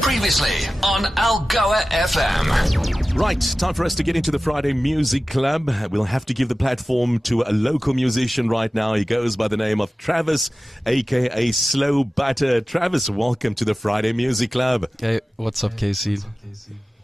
Previously on Algoa FM. Right, time for us to get into the Friday Music Club. We'll have to give the platform to a local musician right now. He goes by the name of Travis, aka Slow Butter. Travis, welcome to the Friday Music Club. Hey, what's up, Kaycee?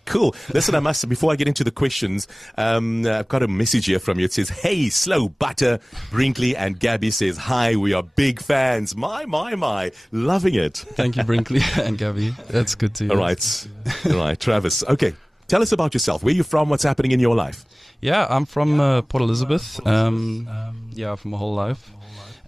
Cool. Listen, I must, before I get into the questions, um, I've got a message here from you. It says, Hey, Slow Butter. Brinkley and Gabby says, Hi, we are big fans. My, my, my. Loving it. Thank you, Brinkley and Gabby. That's good to hear. All right. All right, Travis. Okay. Tell us about yourself. Where are you from? What's happening in your life? Yeah, I'm from uh, Port Elizabeth. Um, yeah, for my whole life.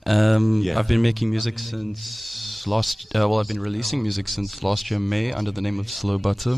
Um, Yeah. I've been making music since last. Uh, well, I've been releasing music since last year May under the name of Slow Butter.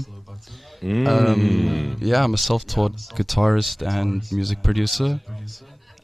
Mm. Um, yeah, I'm a self-taught guitarist and music producer.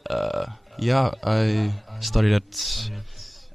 Uh, yeah, I studied at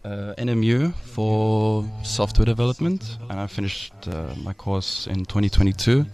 uh, NMU for software development, and I finished uh, my course in 2022.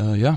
Uh, yeah.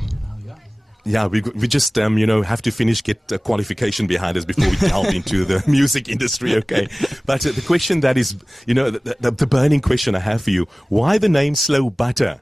Yeah, we, we just, um, you know, have to finish, get a qualification behind us before we delve into the music industry, okay? But uh, the question that is, you know, the, the, the burning question I have for you, why the name Slow Butter?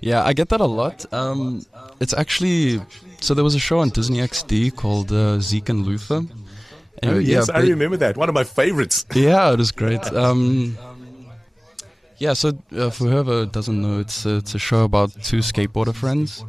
Yeah, I get that a lot. Um, it's actually so there was a show on Disney XD called uh, Zeke and Luther. Anyway, Oh, yes, yeah, I remember that. One of my favorites. Yeah, it was great. Um, yeah, so uh, for whoever doesn't know, it's uh, it's a show about two skateboarder friends,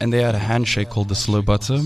and they had a handshake called the Slow Butter.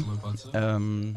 Um,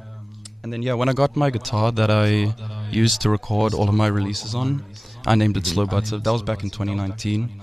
and then yeah, when I got my guitar that I used to record all of my releases on, I named it Slow Butter. That was back in 2019.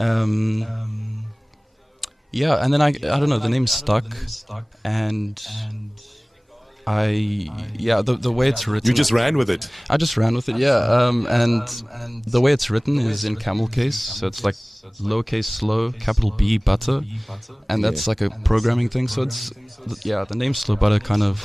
Um, yeah, and then I I don't know the name stuck, and I yeah the the way it's written. You just ran with it. I just ran with it, yeah. Um, and the way it's written is in camel case, so it's like lowercase slow, capital B butter, and that's like a programming thing. So it's yeah, the name slow butter kind of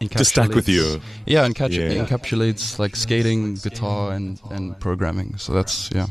encapsulates. Just stuck with you. Yeah, encaps- Yeah. encapsulates like skating, guitar, and and programming. So that's yeah.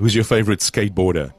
Who's your favorite skateboarder?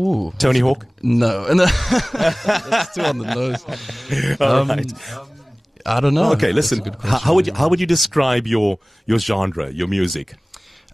Ooh, Tony Hawk? no, no, that's too on the nose. Um, right. I don't know. Okay, listen. How, would you how would you describe your your genre, your music?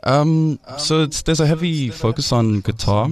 Um, so it's there's a heavy focus on guitar,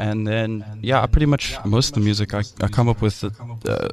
and then yeah, I pretty much most of the music I, I come up with the, the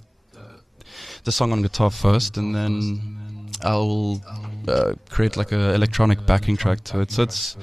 the song on guitar first, and then I'll uh, create like a electronic backing track to it. So it's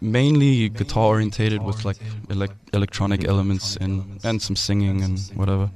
mainly guitar orientated with like elec- electronic elements and and some singing and whatever.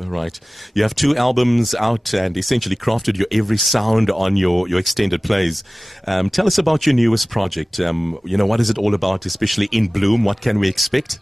All right. You have two albums out and essentially crafted your every sound on your, your extended plays. Um, tell us about your newest project. Um, you know, what is it all about, especially in Bloom? What can we expect?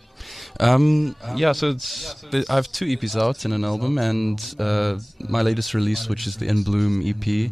Um, yeah, so it's I have two EPs out and an album, and uh, my latest release, which is the In Bloom EP.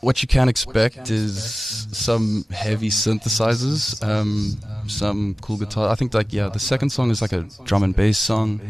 What you can expect is some heavy synthesizers, um, some cool guitar. I think like yeah, the second song is like a drum and bass song,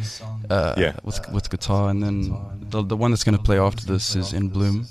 uh, Yeah. with with guitar, and then the the one that's gonna play after this is In Bloom,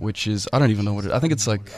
which is I don't even know what it. I think it's like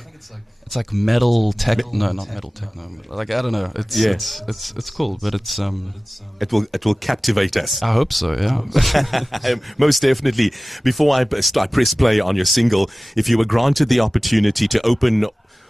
it's like metal tech. No, not metal techno. Like I don't know. It's Yeah. it's it's it's cool, but it's um. It will it will captivate us. I hope so. Yeah. Um, Most definitely. Before I, start press play on your single, if you were granted the opportunity to open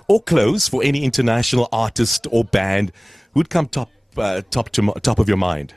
or close for any international artist or band, who'd come top uh, top to top of your mind?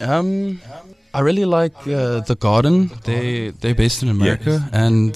um, I really like uh, the Garden. They they're based in America, and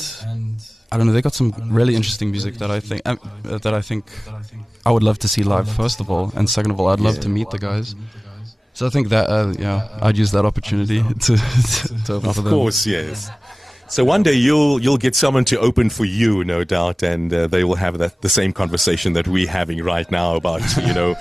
I don't know. They got some really interesting music that I think uh, that I think I would love to see live. First of all, and second of all, I'd love to meet the guys. So I think that uh, yeah, I'd use that opportunity to to open for Of course, yes. So one day you'll you'll get someone to open for you, no doubt, and uh, they will have that the same conversation that we're having right now about you know.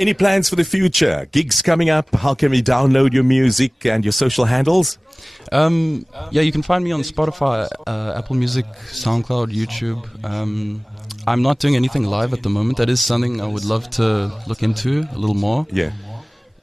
Any plans for the future? Gigs coming up? How can we download your music and your social handles? Um, yeah, you can find me on Spotify, uh, Apple Music, SoundCloud, YouTube. Um, I'm not doing anything live at the moment. That is something I would love to look into a little more. Yeah.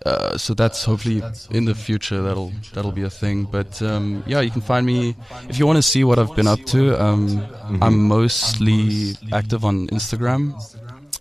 Uh, so that's hopefully in the future that'll that'll be a thing. But um, yeah, you can find me if you want to see what I've been up to. Um, I'm mostly active on Instagram,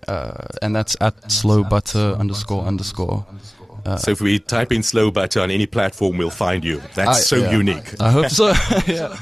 uh, and that's at slow butter underscore underscore. Uh, So if we type in slow butter on any platform, we'll find you. That's I- so yeah. unique. I hope so. yeah.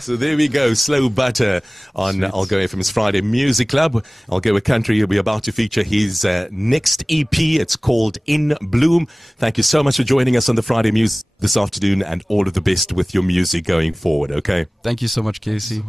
so there we go. Slow Butter on Sweet. Algoa FM's Friday Music Club. Algoa Country will be about to feature his uh, next EP. It's called In Bloom. Thank you so much for joining us on the Friday Music this afternoon and all of the best with your music going forward, okay? Thank you so much, Kaycee.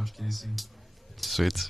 Sweet.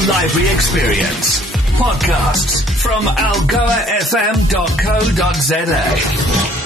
Library experience. Podcasts from algoafm.co.za.